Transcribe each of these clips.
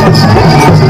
Thank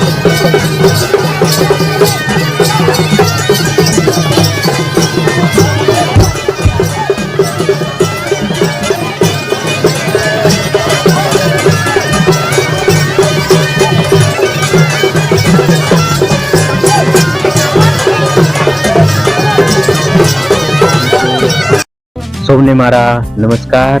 સૌને મારા નમસ્કાર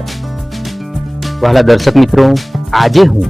વહાલા દર્શક મિત્રો આજે હું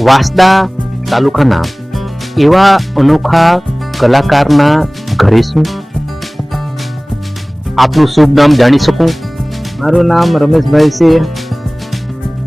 વાંસદા તાલુકાના એવા અનોખા કલાકારના ઘરે છું આપનું શુભ નામ જાણી શકું? મારું નામ રમેશભાઈ છે.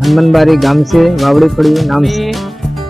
હનુમાનબારી ગામ છે વાવડી પડી નામ છે.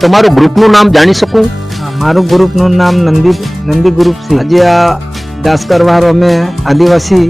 તમારું ગ્રુપનું નામ જાણી શકું? મારું ગ્રુપનું નામ નંદી નંદી ગ્રુપ છે. આજે આ દાસકરવાર અમે આદિવાસી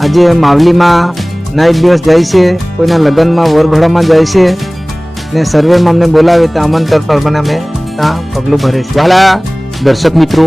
આજે માવલીમાં નાઇટ દિવસ જાય છે કોઈના લગ્નમાં વરઘોડામાં જાય છે. ને સર્વેમાં અમને બોલાવે તો આમંત્રણ પ્રમાણે અમે ત્યાં પગલું ભરે છે. વાલા દર્શક મિત્રો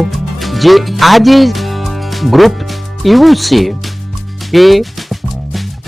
જે આ જે ગ્રુપ એવું છે કે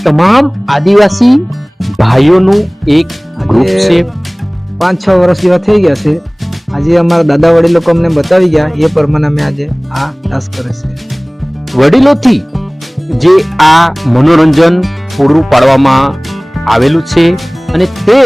તમામ આદિવાસી ભાઈઓનું એક ગ્રુપ છે. પાંચ છ વર્ષ જેવા થઈ ગયા છે. આજે અમારા દાદા વડીલો લોકો અમને બતાવી ગયા એ પ્રમાણે અમે આજે આ દાસ કરે છે. વડીલોથી જે આ મનોરંજન પૂરું પાડવામાં આવેલું છે અને તે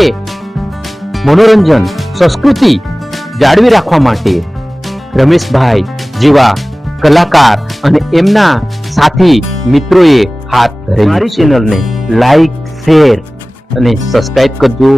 મનોરંજન સંસ્કૃતિ જાળવી રાખવા માટે રમેશભાઈ જેવા કલાકાર અને એમના સાથી મિત્રોએ હાથ ધરેલી મારી ચેનલને લાઈક શેર અને સબસ્ક્રાઇબ કરજો.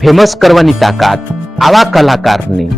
ફેમસ કરવાની તાકાત આવા કલાકારની.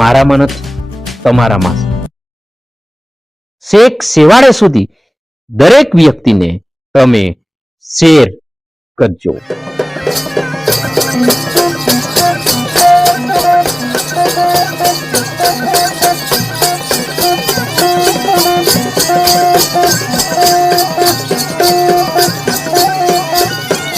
મારામાં નથી તમારામાં શેખ સેવાડે સુધી દરેક વ્યક્તિને તમે શેર કરજો.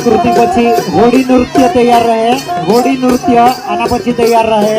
આ કૃતિ પછી ઘોડી નૃત્ય તૈયાર રહે ઘોડી નૃત્ય આના પછી તૈયાર રહે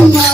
यो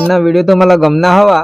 आमना व्हिडिओ तुम्हाला गमना हवा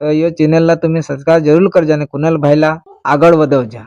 तर यो चॅनलला तुम्ही सबस्क्राईब जरूर करजा અને કુનાલ ભાઈલા આગળ વધવજા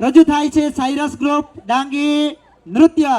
રજૂ થાય છે સાયરસ ગ્રુપ ડાંગી નૃત્ય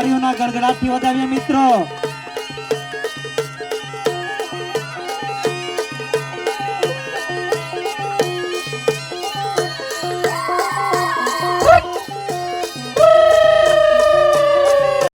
તાળીઓના ગડગડાટથી વધાવીએ મિત્રો.